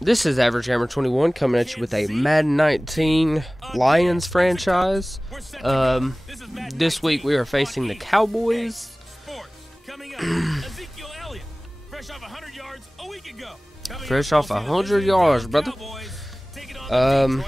This is Average Hammer 21 coming at you with a Madden 19 Lions franchise. Um, this week we are facing the Cowboys. Fresh off 100 yards, brother. Um,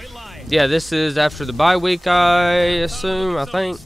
yeah, this is after the bye week, I assume. I think.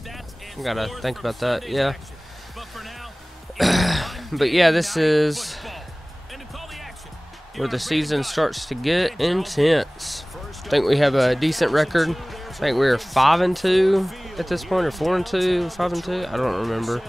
I gotta think about that. Yeah. but yeah, this is where the season starts to get intense. I think we have a decent record. I think we're five and two at this point, or four and two, five and two. I don't remember.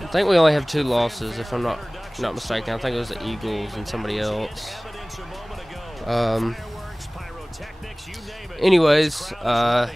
I think we only have two losses, if I'm not not mistaken. I think it was the Eagles and somebody else. Um. Anyways, uh,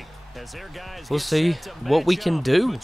we'll see what we can do.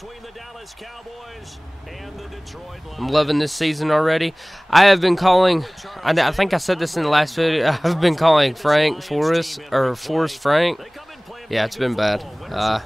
I'm loving this season already. I have been calling, I, I, think I said this in the last video, I've been calling Frank Forrest, or Forrest Frank. Yeah, it's been bad. Uh,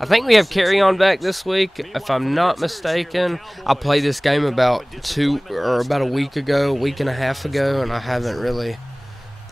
I think we have Kerryon back this week, if I'm not mistaken. I played this game about two, or about a week ago, a week and a half ago, and I haven't really...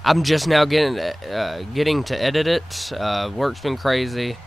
I'm just now getting uh, getting to edit it. Uh, work's been crazy.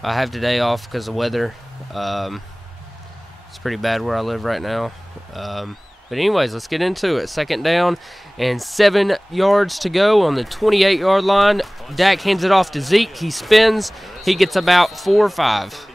I have today off because of weather. Um, it's pretty bad where I live right now. Um, but anyways, let's get into it. Second down and seven yards to go on the 28-yard line. Dak hands it off to Zeke. He spins. He gets about four or five.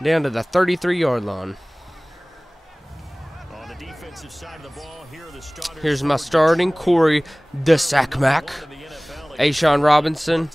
Down to the 33-yard line. Here's my starting Corey DeSacmac. A'Shawn Robinson,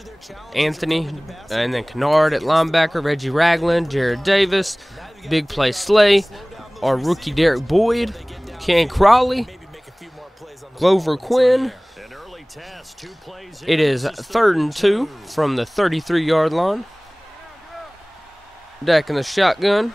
Anthony, and then Kennard at linebacker, Reggie Ragland, Jarrad Davis, Big Play Slay, our rookie Derek Boyd, Ken Crawley, Glover Quin. It is third and two from the 33 yard line. Dak in the shotgun.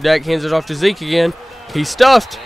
Dak hands it off to Zeke again. He's stuffed.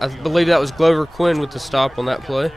I believe that was Glover Quin with the stop on that play.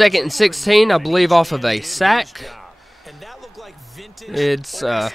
Second and 16, I believe, off of a sack. It's uh,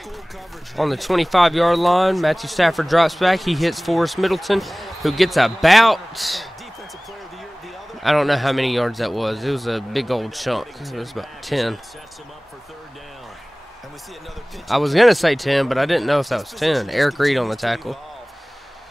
on the 25-yard line. Matthew Stafford drops back. He hits Forrest Middleton, who gets about... I don't know how many yards that was. It was a big old chunk. It was about 10. I was going to say 10, but I didn't know if that was 10. Eric Reed on the tackle.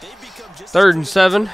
Third and seven.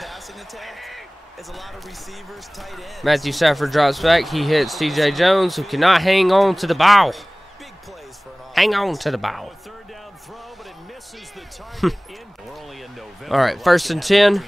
Matthew Stafford drops back. He hits TJ Jones, who cannot hang on to the ball. Hang on to the ball. Hmm. All right, first and 10.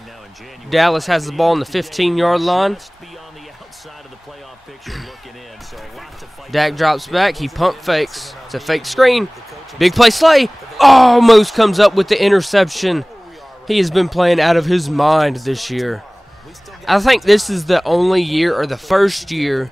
Dallas has the ball on the 15-yard line. Dak drops back. He pump fakes. It's a fake screen. Big play Slay. Almost comes up with the interception. He has been playing out of his mind this year. I think this is the only year or the first year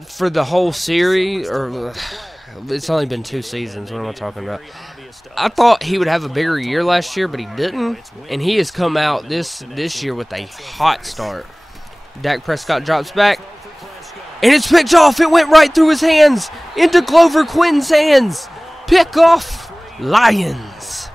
for the whole series or it's only been two seasons what am I talking about I thought he would have a bigger year last year but he didn't and he has come out this this year with a hot start Dak Prescott drops back and it's picked off. It went right through his hands into Glover Quin's hands. Pick off Lions.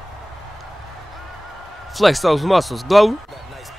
Flex those muscles, Glover.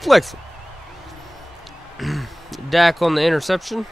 Flex. Dak on the interception.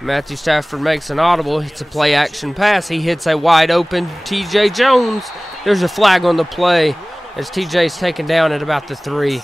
Matthew Stafford makes an audible. It's a play action pass. He hits a wide open TJ Jones. There's a flag on the play as TJ's taken down at about the three.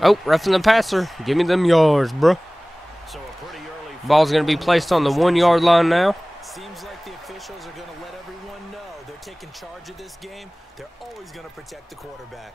Oh, roughing the passer. Give me them yards, bro. Ball's going to be placed on the one-yard line now. Seems like the officials are going to let everyone know they're taking charge of this game. They're always going to protect the quarterback.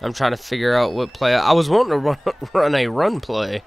I'm trying to figure out what play. I was wanting to run, run a run play,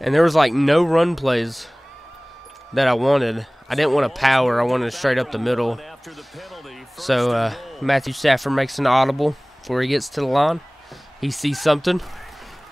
and there was like no run plays that I wanted. I didn't want a power. I wanted straight up the middle. So uh, Matthew Stafford makes an audible before he gets to the line. He sees something.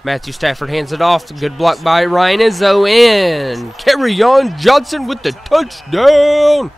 Matthew Stafford hands it off. Good block by Ryan Izzo. And Kerryon Johnson with the touchdown.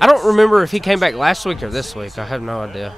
I don't remember if he came back last week or this week. I have no idea.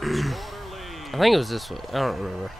I think it was this week. I don't remember.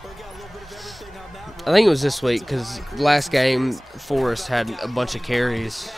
I think it was this week because last game Forrest had a bunch of carries,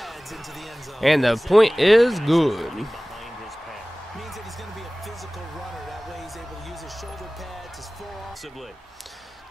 and the point is good.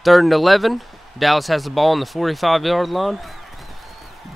Third and 11. Dallas has the ball on the 45 yard line.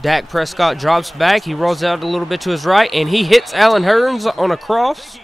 Dak Prescott drops back. He rolls out a little bit to his right, and he hits Allen Hurns on a cross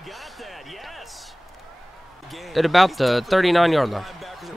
at about the 39 yard line.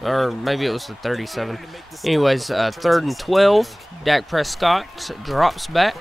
Or maybe it was the 37. Anyways, uh, third and 12. Dak Prescott drops back.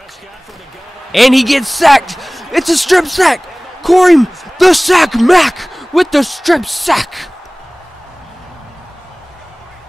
And he gets sacked. It's a strip sack. Corey, the sack Mac with the strip sack.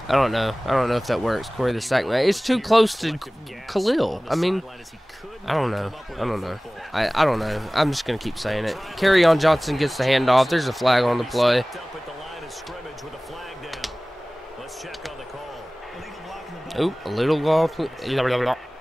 I don't know. I don't know if that works. Corey the sack man. It's too close to Khalil. I mean, I don't know. I don't know. I, I don't know. I'm just going to keep saying it. Kerryon Johnson gets the handoff. There's a flag on the play. Oop, illegal ball,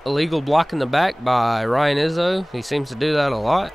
illegal block in the back by Ryan Izzo. He seems to do that a lot.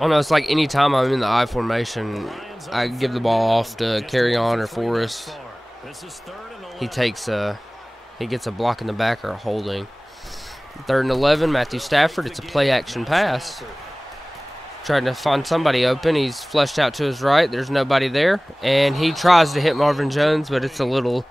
I don't. It's like anytime I'm in the I formation, I give the ball off to Kerryon or Forrest. He takes a, he gets a block in the back or a holding. Third and 11, Matthew Stafford. It's a play action pass. Trying to find somebody open. He's flushed out to his right. There's nobody there. And he tries to hit Marvin Jones, but it's a little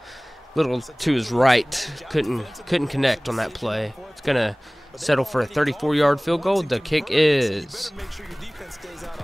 little to his right. Couldn't couldn't connect on that play. It's gonna settle for a 34 yard field goal. The kick is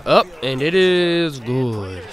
up and it is good.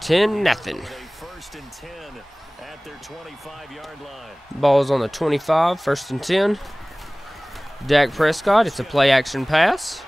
10 nothing. Ball's on the 25, first and 10. Dak Prescott, it's a play action pass.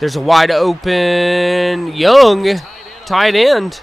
There's a wide open Young tight end.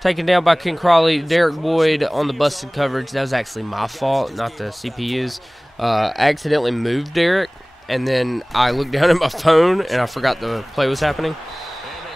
Taken down by Ken Crawley. Derek Boyd on the busted coverage. That was actually my fault, not the CPU's. Uh, accidentally moved Derek, and then I looked down at my phone and I forgot the play was happening.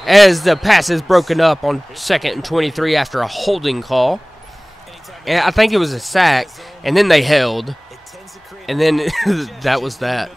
As the pass is broken up on second and 23 after a holding call. And I think it was a sack, and then they held. And then that was that.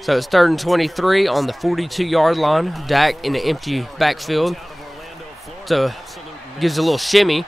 So it's third and 23 on the 42 yard line. Dak in the empty backfield. So gives a little shimmy.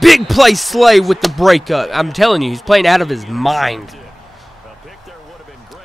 Big play Slay with the breakup. I'm telling you, he's playing out of his mind.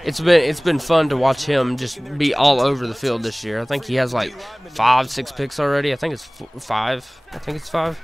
It's been it's been fun to watch him just be all over the field this year. I think he has like five, six picks already. I think it's five. I think it's five.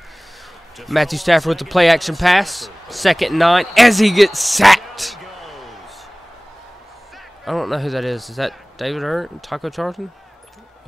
Matthew Stafford with the play action pass. Second nine as he gets sacked. I don't know who that is. Is that David Hurt? Taco Charlton?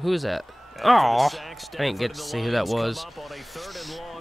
Who is that? Oh, I didn't get to see who that was.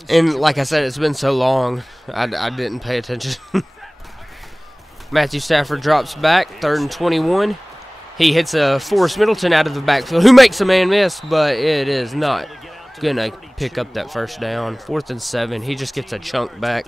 And like I said, it's been so long, I, I didn't pay attention. Matthew Stafford drops back, third and 21. He hits a Forrest Middleton out of the backfield, who makes a man miss, but it is not going to pick up that first down. Fourth and seven. He just gets a chunk back.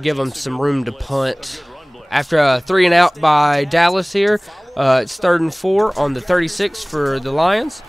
Give him some room to punt. After a three and out by Dallas here, uh, it's third and four on the 36 for the Lions.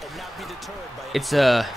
It's a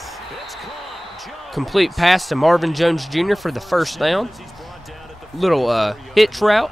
complete pass to Marvin Jones Jr. for the first down. Little uh, hitch route.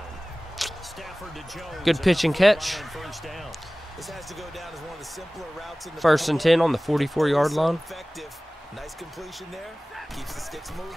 Good pitch and catch. First and 10 on the 44 yard line.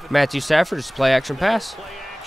Matthew Stafford is play action pass.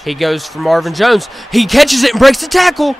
He goes for Marvin Jones. He catches it and breaks the tackle.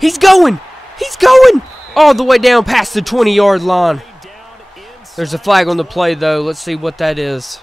He's going. He's going all the way down past the 20 yard line. There's a flag on the play, though. Let's see what that is.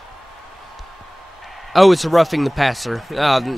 Oh, it's a roughing the passer. Uh,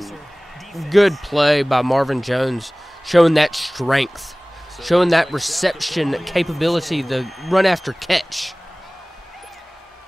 good play by Marvin Jones, showing that strength, showing that reception capability, the run after catch,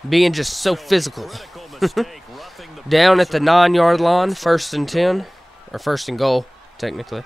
being just so physical. Down at the nine yard line, first and 10, or first and goal, technically.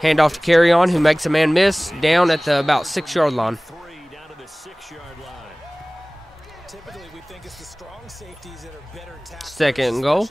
Handoff to Kerryon, who makes a man miss down at the about six yard line. Second and goal.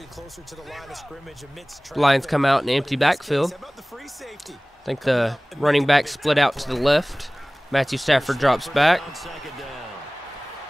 Lions come out in empty backfield. I think the running back split out to the left. Matthew Stafford drops back.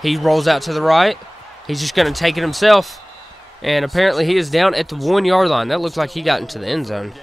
He rolls out to the right. He's just going to take it himself. And apparently he is down at the one yard line. That looks like he got into the end zone.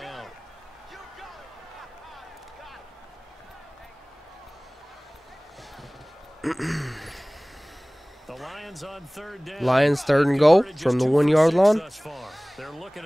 Lions third and goal from the one yard line.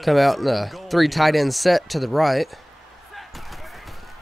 Come out in a three tight end set to the right.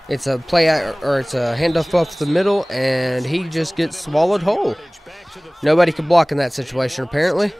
It's a play or it's a handoff up the middle, and he just gets swallowed whole. Nobody could block in that situation, apparently.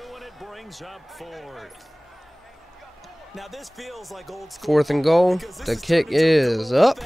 Fourth and goal. The kick is up.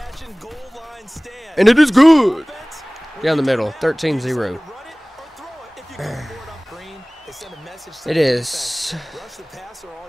And it is good. Down the middle. 13 0. It is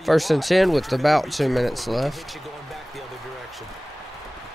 first and 10 with about two minutes left.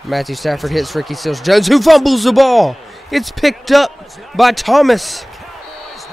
Matthew Stafford hits Ricky Seals Jones, who fumbles the ball. It's picked up by Thomas,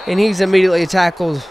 and he's immediately tackled.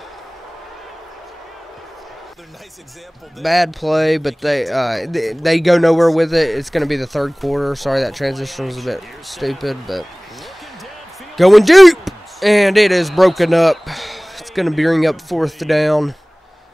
Bad play, but they uh, they, they go nowhere with it. It's going to be the third quarter. Sorry, that transition was a bit stupid, but going deep, and it is broken up. Going to bring up fourth down.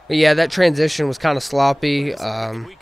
But yeah, that transition was kind of sloppy. Um,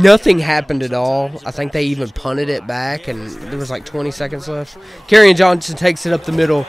nothing happened at all. I think they even punted it back, and there was like 20 seconds left. Kerryon Johnson takes it up the middle,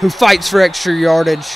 who fights for extra yardage.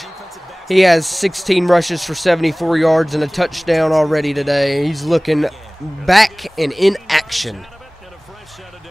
He has 16 rushes for 74 yards and a touchdown already today. He's looking back and in action.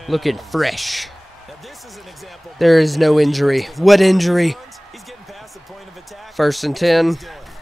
Looking fresh. There is no injury. What injury? First and 10.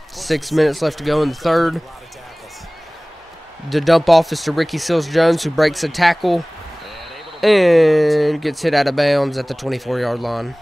Six minutes left to go in the third. The dump off is to Ricky Seals Jones, who breaks a tackle and gets hit out of bounds at the 24 yard line.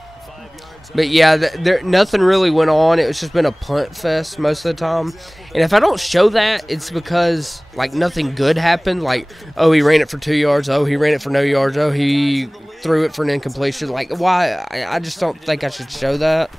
But yeah, there nothing really went on. It was just been a punt fest most of the time. And if I don't show that, it's because like nothing good happened. Like oh, he ran it for two yards. Oh, he ran it for no yards. Oh, he threw it for an incompletion. Like why? I, I just don't think I should show that.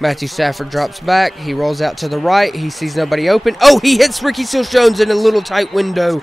Matthew Stafford drops back. He rolls out to the right. He sees nobody open. Oh, he hits Ricky Seals Jones in a little tight window.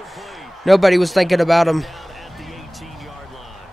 Nobody was thinking about him.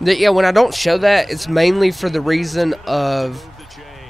yeah, when I don't show that, it's mainly for the reason of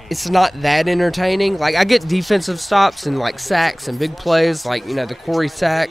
it's not that entertaining. Like I get defensive stops and like sacks and big plays, like you know the Corey sack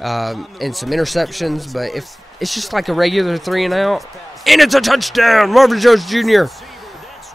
um, and some interceptions. But if it's just like a regular three and out, and it's a touchdown, Marvin Jones Jr.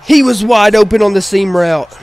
He was wide open on the seam route.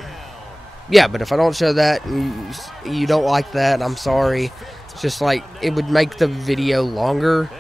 Yeah, but if I don't show that and you don't like that, I'm sorry. It's just like it would make the video longer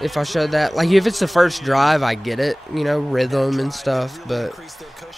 if I showed that. Like if it's the first drive, I get it, you know, rhythm and stuff, but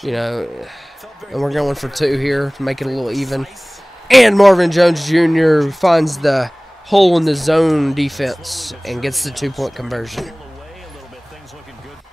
you know, and we're going for two here to make it a little even. And Marvin Jones Jr. finds the hole in the zone defense and gets the two-point conversion.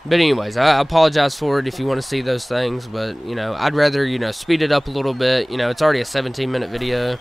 But anyways, I apologize for it if you want to see those things, but you know, I'd rather, you know, speed it up a little bit. You know, it's already a 17 minute video.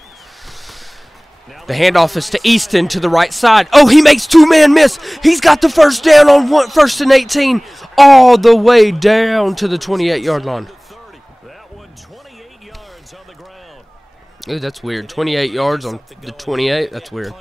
The handoff is to Easton to the right side. Oh, he makes two-man miss. He's got the first down on one, first and 18 all the way down to the 28-yard line. Ooh, that's weird. 28 yards on the 28. That's weird.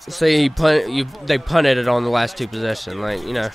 Say punt, you they punted it on the last two possessions, like you know.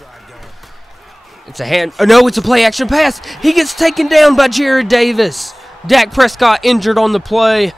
It's a hand. Oh no, it's a play action pass. He gets taken down by Jarrad Davis. Dak Prescott injured on the play.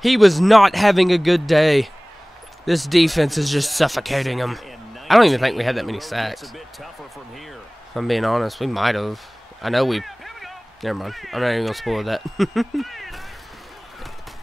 He was not having a good day. This defense is just suffocating him. I don't even think we had that many sacks. If I'm being honest, we might have. I know we. Never mind. I'm not even gonna spoil that.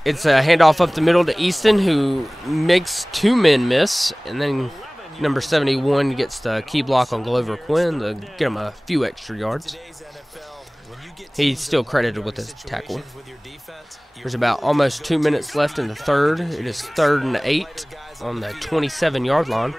It's a handoff up the middle to Easton, who makes two men miss, and then number 71 gets the key block on Glover Quin to get him a few extra yards. He's still credited with his tackle. There's about almost two minutes left in the third. It is third and eight on the 27-yard line.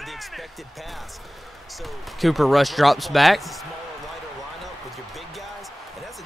Cooper Rush drops back.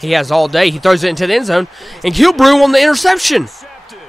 He has all day. He throws it into the end zone. And Killebrew on the interception.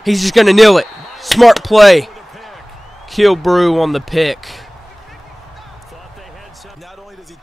He's just going to kneel it. Smart play. Killebrew on the pick.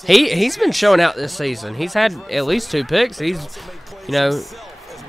He he's been showing out this season. He's had at least two picks. He's you know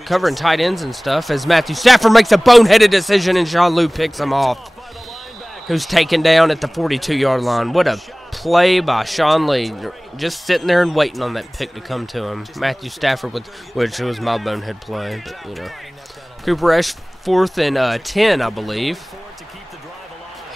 covering tight ends and stuff as Matthew Stafford makes a boneheaded decision and Sean Lee picks him off. Who's taken down at the 42-yard line. What a play by Sean Lee. Just sitting there and waiting on that pick to come to him. Matthew Stafford with which was my bonehead play, but you know. Cooper Rush fourth and uh, 10, I believe.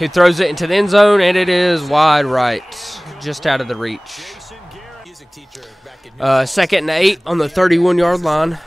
He throws it into the end zone, and it is wide right, just out of the reach. Uh, second and eight on the 31 yard line.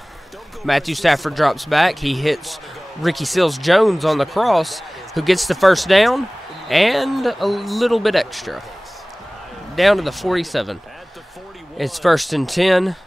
Matthew Stafford drops back. He hits Ricky Seals Jones on the cross, who gets the first down and a little bit extra. Down to the 47. It's first and 10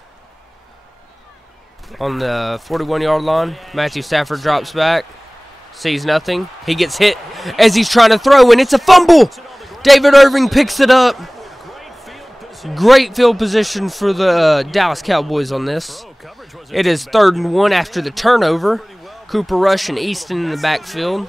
on the 41 yard line. Matthew Stafford drops back, sees nothing. He gets hit as he's trying to throw, and it's a fumble. David Irving picks it up. Great field position for the uh, Dallas Cowboys on this. It is third and one after the turnover. Cooper Rush and Easton in the backfield.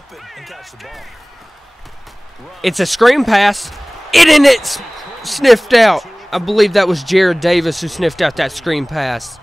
It's a screen pass. It and it's sniffed out. I believe that was Jarrad Davis who sniffed out that screen pass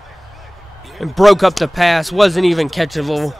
and broke up the pass. Wasn't even catchable.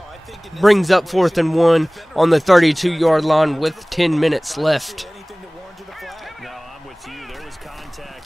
Brings up fourth and one on the 32 yard line with 10 minutes left.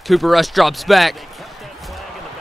Cooper Rush drops back.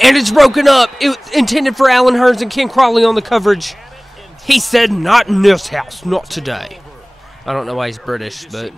And it's broken up. It intended for Allen Hurns and Ken Crawley on the coverage. He said, not in this house, not today. I don't know why he's British, but,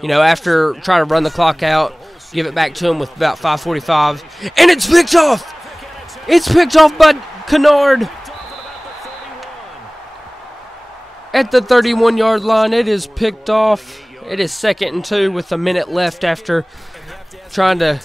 you know, after trying to run the clock out, give it back to him with about 5.45. And it's picked off! It's picked off by Kennard. At the 31 yard line, it is picked off. It is second and two with a minute left after trying to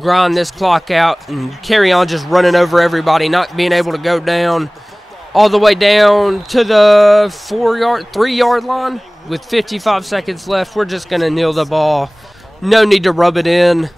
grind this clock out and Kerryon just running over everybody, not being able to go down all the way down to the four yard, three yard line with 55 seconds left. We're just going to kneel the ball. No need to rub it in.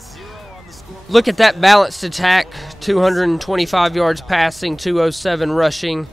Look at that balanced attack 225 yards passing, 207 rushing.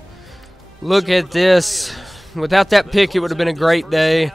Look at this. Without that pick, it would have been a great day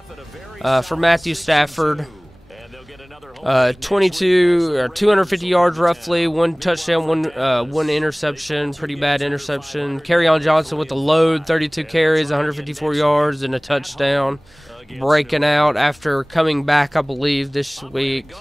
uh, for Matthew Stafford. Uh, 22 or 250 yards roughly, one touchdown, one uh, one interception, pretty bad interception. Kerryon Johnson with the load, 32 carries, 154 yards, and a touchdown. Breaking out after coming back, I believe, this week.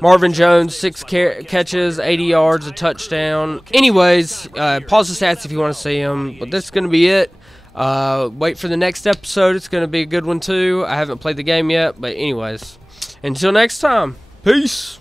Marvin Jones, six ca- catches, 80 yards, a touchdown. Anyways, uh, pause the stats if you want to see them. But this is going to be it. Uh, wait for the next episode. It's going to be a good one, too. I haven't played the game yet. But, anyways, until next time, peace.